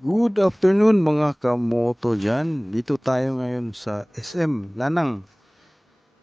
Good afternoon mga kamoto dyan. Dito tayo ngayon sa SM Lanang,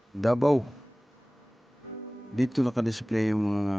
Davao. Dito nakadisplay yung mga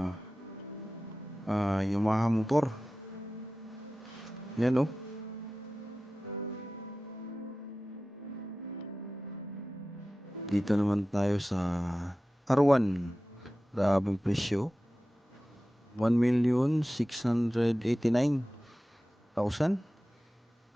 uh, Yamaha motor. Yan. Oh. Dito naman tayo sa R1. Grabing presyo. 1,689,000.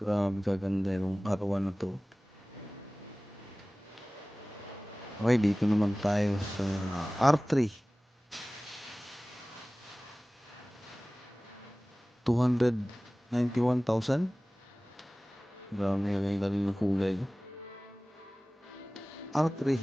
Grabe kaganda yung arawan na to. Okay, dito naman tayo sa R3. 291,000. Grabe kaganda rin ng kulay. R3.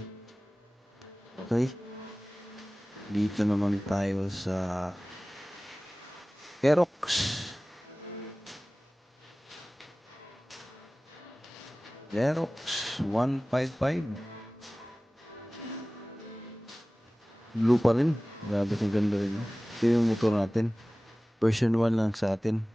Okay. Dito naman tayo sa Aerox. Xerox 155 Blue pa rin. Grabe ang ganda rin Ito yung motor natin. Version 1 lang sa atin.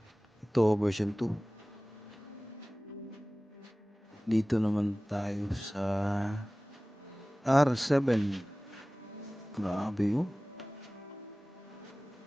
Ito version 2 Dito naman tayo sa R7 Grabe yun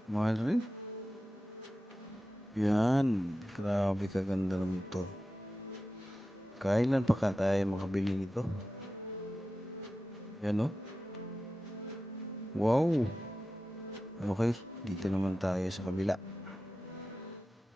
Mahal rin. Yan. Grabe kaganda ng motor Kailan pa ka tayo makabili nito? Yan o. Wow. Okay, dito naman tayo sa kabila.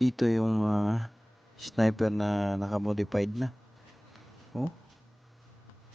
Ito yung uh, sniper na nakamodified na. Oh.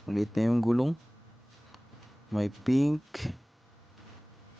Ulit na yung gulong. May pink.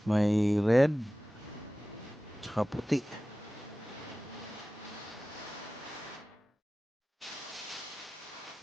May red. Tsaka puti.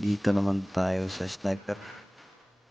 Dito naman tayo sa sniper.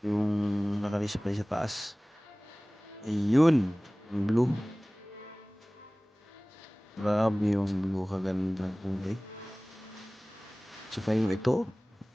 Yung nakadisplay sa taas. Ayun. Yung blue. Grabe yung blue. Kaganda ng kulay. Tsaka yung ito.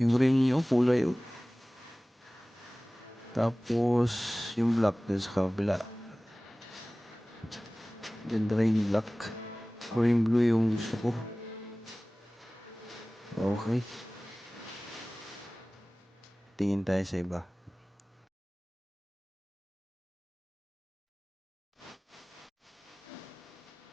Yung ring nyo. Kulay yun. Tapos, yung black din sa kabila. Rin yung black. Or yung blue yung gusto ko. Okay tingin tayo sa iba.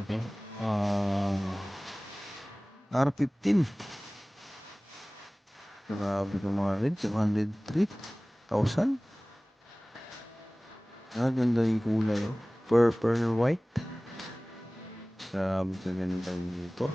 Okay. Uh, R15. Grabe ko mga rin. 203,000. Ah, ganda yung kulay. Oh purple white. Grabe ka ganda dito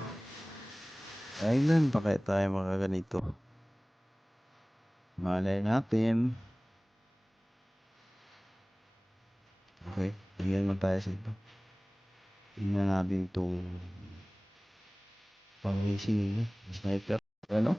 Island pa kaya tayo makaganito? Malay natin. Okay tingnan mo tayo sa ito. Tingnan natin itong pang-racing sniper. Ano?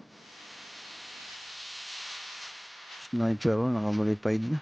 Sniper oh nakamodified na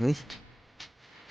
Okay.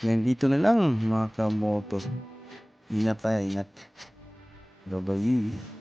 Yan dito na lang mga kamotor. Ingat tayo, ingat. Bye-bye.